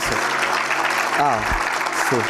graças ah, ao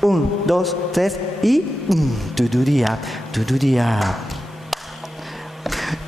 Um, dois, três e um. Duduria, duduria.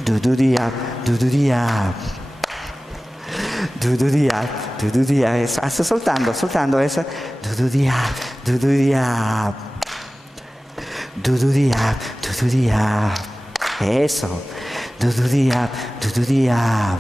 Duduria, duduria. Duduria, duduría, eso, hace soltando, soltando eso, duduría, duduría, duduría, duduría, eso, duduría, duduría,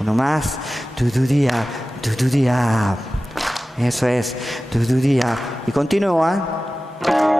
uno más, duduría, duduría. Eso es, duduría. Y continúa.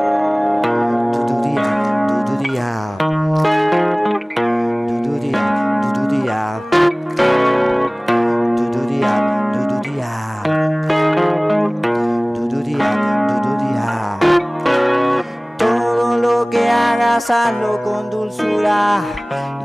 Hagas, hazlo con dulzura.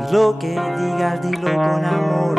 Y lo que digas, dilo con amor.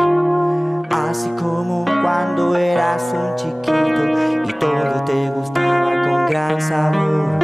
Así como cuando eras un chiquito y todo te gustaba con gran sabor.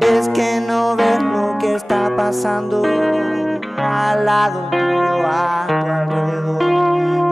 Es que no ves lo que está pasando al lado tuyo, a tu alrededor,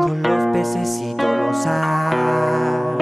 con los pececitos, los arbolitos,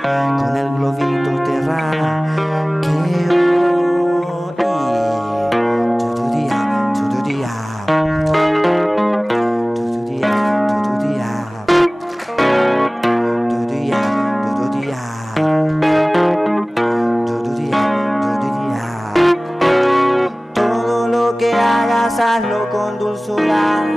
con el globito terra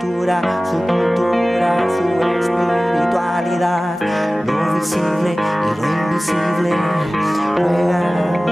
su cultura, su espiritualidad, lo visible y lo invisible juegan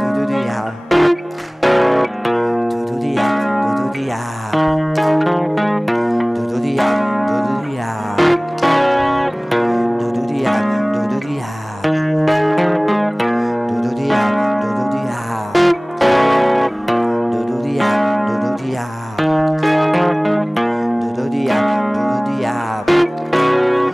du-du-dia, du-du-dia. Du-du-dia,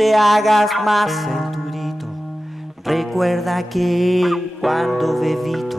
te hagas más el durito. Recuerda que cuando bebito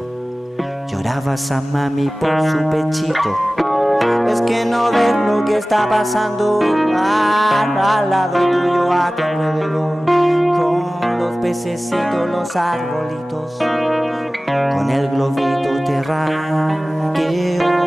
llorabas a mami por su pechito. Es que no ves lo que está pasando al, lado tuyo, a tu alrededor. Con los pececitos, los arbolitos, con el globito terráqueo.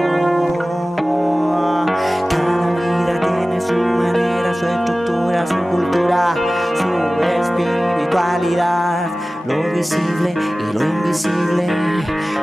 Visible y lo invisible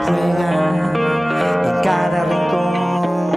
juegan en cada rincón.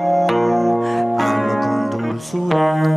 Hazlo con dulzura.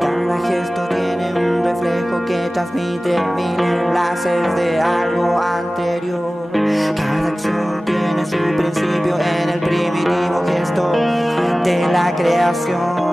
Cada gesto tiene un reflejo que transmite mil enlaces de algo anterior. Cada acción tiene su principio en el primitivo gesto de la creación.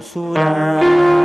Con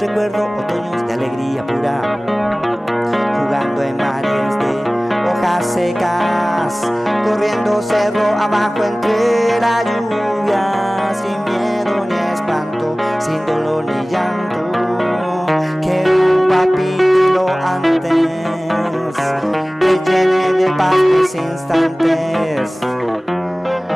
Recuerdo otoños de alegría pura, jugando en mares de hojas secas, corriendo cerro abajo entre la lluvia, sin miedo ni espanto, sin dolor ni llanto. Que un papito antes que llene de paz mis instantes.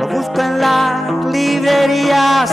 Lo busco en las librerías,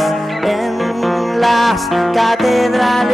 las catedrales,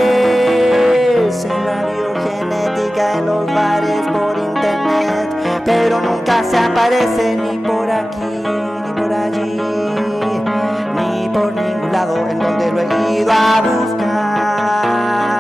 en la biogenética, en los bares, por internet, pero nunca se aparece ni por aquí, ni por allí, ni por ningún lado en donde lo he ido a buscar.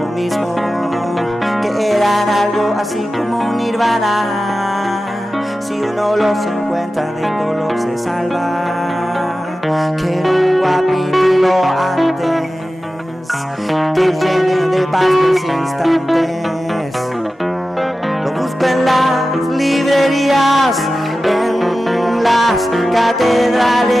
catedrales,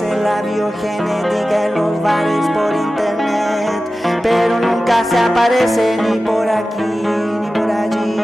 en la biogenética, en los bares por internet, pero nunca se aparece ni por aquí, ni por allí,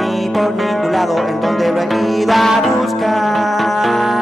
ni por ningún lado en donde lo he ido a buscar.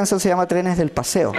canción se llama Trenes del Paseo.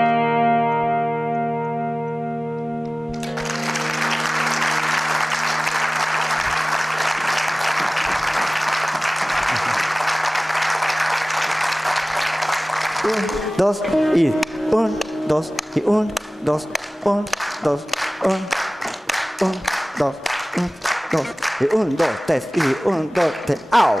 Un, dos y un, dos y un, dos, un, dos, un, un, dos, un, dos y un, dos, tres y un, dos, tres, ¡au!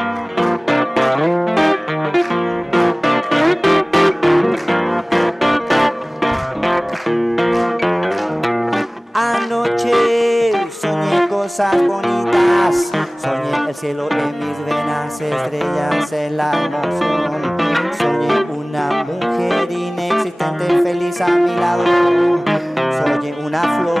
Una flor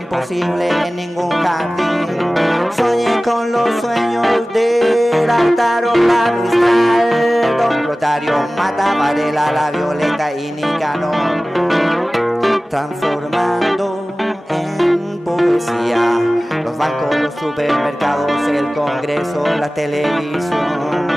imposible en ningún jardín. Soñé con los sueños de la Mistral, Don Plotario, Mata, Varela, la Violeta y Nicanor transformando en poesía los bancos, los supermercados, el congreso, la televisión.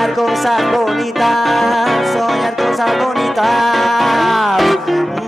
Soñar cosas bonitas, soñar cosas bonitas. Mm.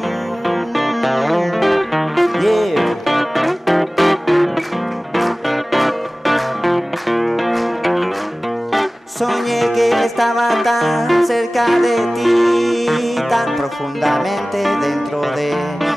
Soñé que estaba tan cerca de ti, tan profundamente dentro de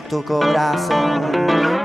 tu corazón.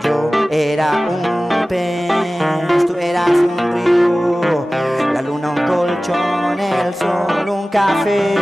Yo era un pez, tú eras un río, la luna un colchón, el sol un café.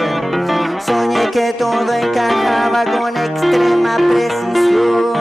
Soñé que todo encajaba con extrema precisión,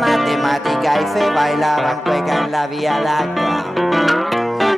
matemática y fe bailaban cueca en la vía láctea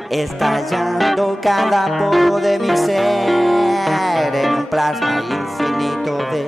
estallando cada poro de mi ser en un plasma infinito de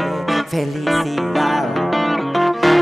felicidad.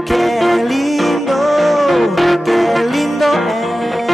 Qué lindo, qué lindo es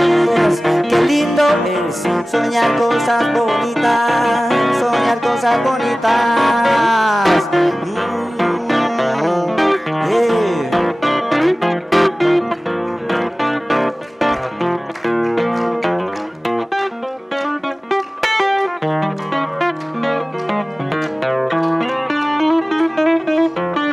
soñar cosas bonitas, soñar cosas bonitas.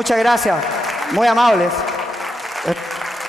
Muchas gracias, muy amables. Eh,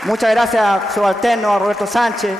Muchas gracias a subalterno, a Roberto Sánchez,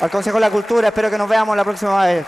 al Consejo de la Cultura. Espero que nos veamos la próxima vez.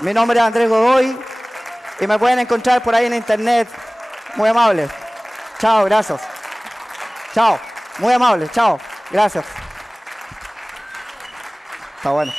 Mi nombre es Andrés Godoy y me pueden encontrar por ahí en internet. Muy amables. Chao, gracias. Chao. Muy amable. Chao. Gracias. Está bueno.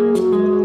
Me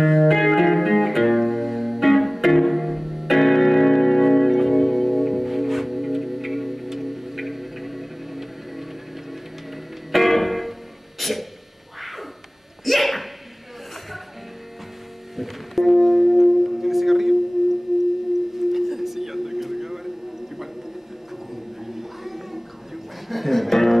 Yeah.